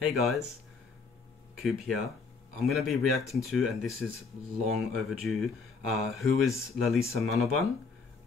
Hey guys, Kube here. I'm gonna be reacting to, and this is long overdue. Uh, who is Lalisa Manoban?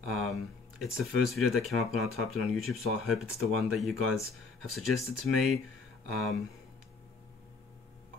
Um, it's the first video that came up when I typed it on YouTube, so I hope it's the one that you guys have suggested to me. Um,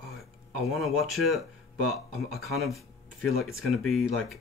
I, I want to watch it, but I'm, I kind of feel like it's gonna be like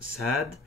sad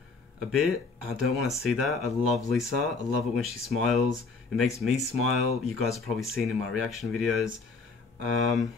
a bit. I don't want to see that. I love Lisa. I love it when she smiles. It makes me smile. You guys have probably seen in my reaction videos. Um,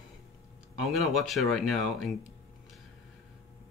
I'm gonna watch her right now, and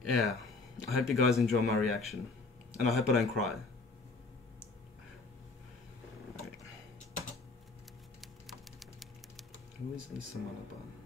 yeah, I hope you guys enjoy my reaction, and I hope I don't cry. Who is Lisa Manoban?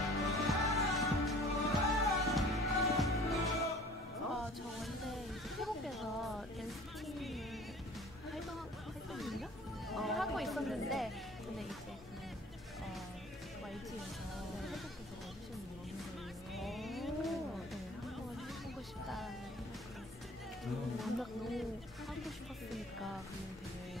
음악 너무 하고 싶었으니까 그냥 되게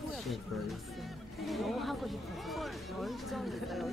후회 없이 So brave. 봤어요. 너무 하고 싶어서 열정이다 열정.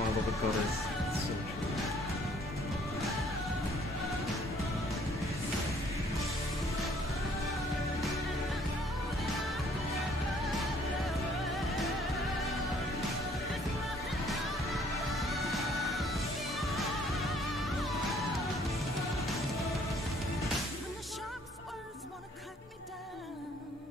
Smile of a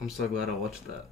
I'm so glad I watched that.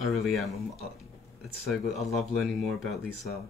I really am. I'm, uh, it's so good. I love learning more about Lisa.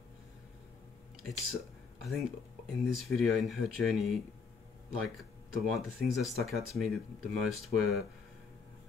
It's, I think, in this video, in her journey, like the one, the things that stuck out to me the, the most were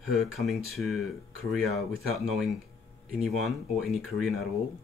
her coming to Korea without knowing anyone or any Korean at all.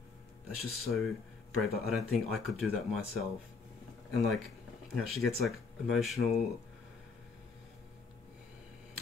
That's just so brave. I don't think I could do that myself. And like, you know, she gets like emotional.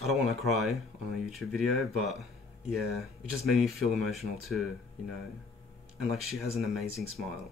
I don't want to cry on a YouTube video, but yeah, it just made me feel emotional too, you know. And like, she has an amazing smile.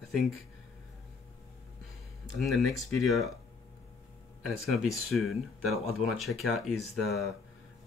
I think. I think the next video, and it's gonna be soon, that I'd want to check out is the.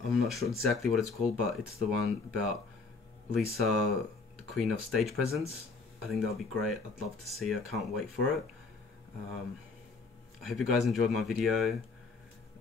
I'm not sure exactly what it's called, but it's the one about Lisa, the Queen of Stage Presence. I think that'll be great. I'd love to see her. I can't wait for it. Um, I hope you guys enjoyed my video.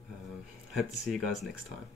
Um, hope to see you guys next time.